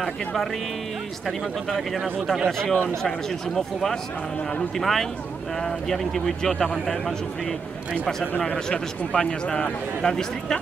Aquests barris tenim en compte que hi ha hagut agressions, agressions homòfobes en l'últim any. El dia 28J van, van sofrir l'any passat una agressió a tres companyes de, del districte.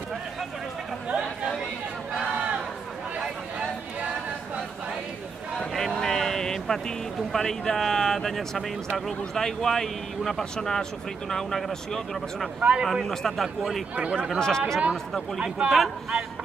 Hem, eh, hem patit un parell de, de llançaments de globus d'aigua i una persona ha sofrit una, una agressió d'una persona en un estat d'alcohòlic, però bueno, que no s'excusa, però un estat d'alcohòlic important.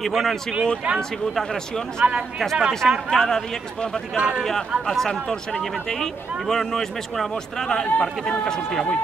I bueno, han sigut, han sigut agressions que es pateixen cada dia, que es poden patir cada dia als entorns LGBTI, i bueno, no és més que una mostra del per què tenim que sortir avui.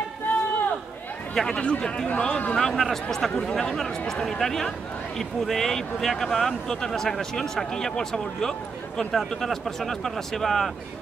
I aquest és l'objectiu, no? donar una resposta coordinada, una resposta unitària i poder, i poder acabar amb totes les agressions aquí i a qualsevol lloc contra totes les persones per la seva,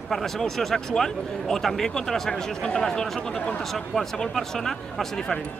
per la seva opció sexual o també contra les agressions contra les dones o contra, contra qualsevol persona per ser diferent.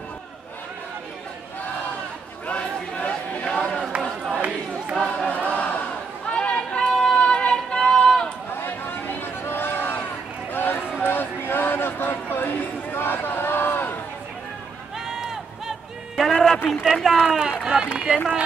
I ara repintem,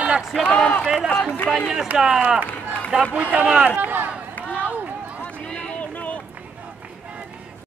l'acció que van fer les companyes de, de 8 de març.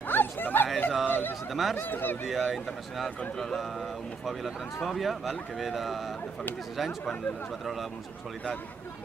Doncs demà és el 17 de març, que és el Dia Internacional contra la Homofòbia i la Transfòbia, val? que ve de, de fa 26 anys, quan es va treure l'homosexualitat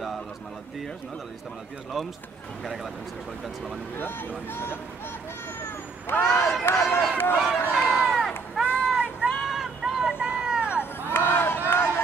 de les malalties, no? de la llista de malalties, l'OMS, encara que la transsexualitat se la van oblidar, la van deixar allà.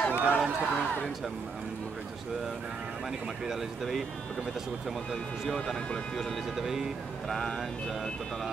Com que la nostra primera experiència amb, amb l'organització de Mani com a crida LGTBI, el que hem fet ha sigut fer molta difusió, tant en col·lectius LGTBI, trans, eh, tot el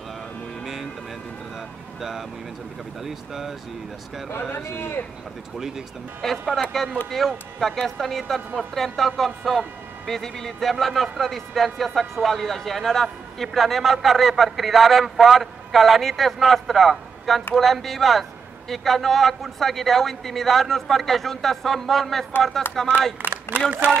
moviment, també dintre de, de moviments anticapitalistes i d'esquerres i partits polítics també. És per aquest motiu que aquesta nit ens mostrem tal com som, visibilitzem la nostra dissidència sexual i de gènere i prenem el carrer per cridar ben fort que la nit és nostra, que ens volem vives i que no aconseguireu intimidar-nos perquè juntes som molt més fortes que mai. Ni un sol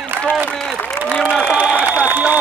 insult ni una sola vexació.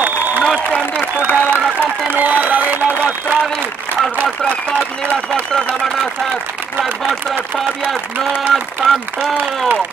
No estem disposades a continuar rebent el vostre odi, els vostres cops ni les vostres amenaces. Les vostres fòbies no ens fan por.